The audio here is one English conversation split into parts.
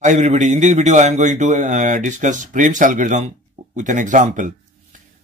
Hi everybody, in this video I am going to uh, discuss Prim's algorithm with an example.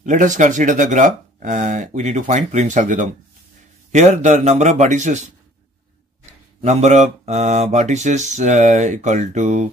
Let us consider the graph. Uh, we need to find Prim's algorithm. Here the number of vertices, number of uh, vertices uh, equal to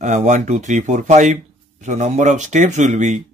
uh, 1, 2, 3, 4, 5. So number of steps will be,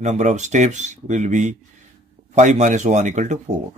number of steps will be 5 minus 1 equal to 4.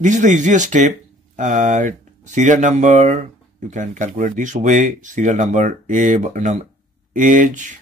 This is the easiest step. Uh, serial number you can calculate this way. Serial number a num, edge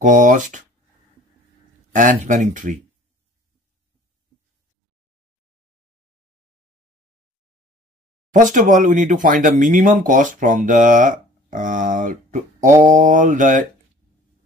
cost and spanning tree. First of all we need to find the minimum cost from the uh, to all the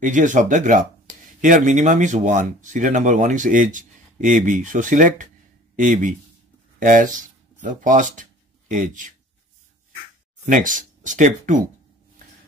edges of the graph. Here minimum is 1 serial number 1 is edge ab so select ab as the first edge Next, step 2.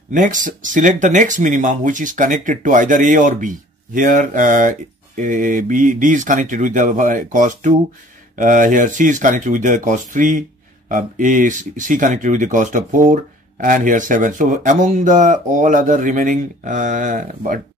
Next, select the next minimum which is connected to either A or B. Here, uh, A, B, D is connected with the uh, cost 2. Uh, here, C is connected with the cost 3. Uh, A is C connected with the cost of 4. And here 7. So, among the all other remaining uh,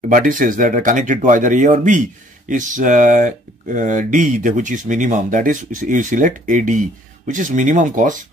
vertices that are connected to either A or B is uh, D, which is minimum. That is, you select AD, which is minimum cost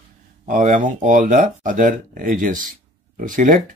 among all the other edges. So select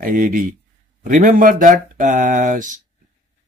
AD. Remember that uh,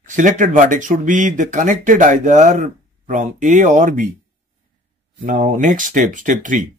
selected vertex should be the connected either from A or B. Now next step, step 3.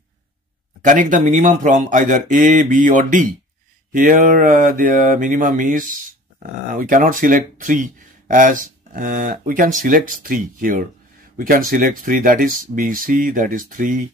Connect the minimum from either A, B or D. Here uh, the minimum is, uh, we cannot select 3 as, uh, we can select 3 here. We can select 3 that is BC, that is 3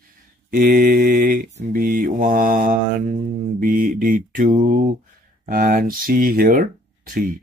a, B1, B, D2, and C here, 3.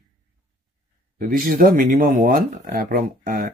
So this is the minimum one uh, from uh,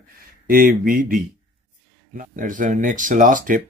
A, B, D. Now, that's the next last step.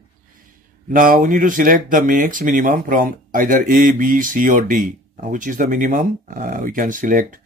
Now we need to select the max minimum from either A, B, C or D. Uh, which is the minimum? Uh, we can select,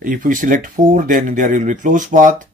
if we select 4 then there will be close path.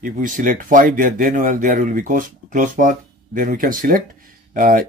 If we select 5 there then well, there will be close, close path. Then we can select uh,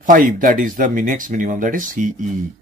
5 that is the next minimum that is CE.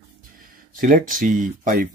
Select C5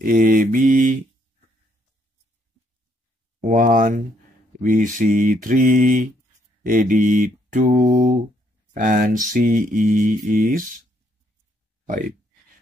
A B 1 BC3 AD 2 and CE is 5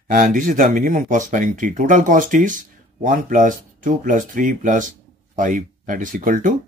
and this is the minimum cost spanning tree. Total cost is 1 plus 2 plus 3 plus 5 that is equal to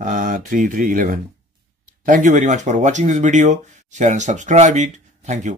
uh, 3 3 11. Thank you very much for watching this video. Share and subscribe it. Thank you.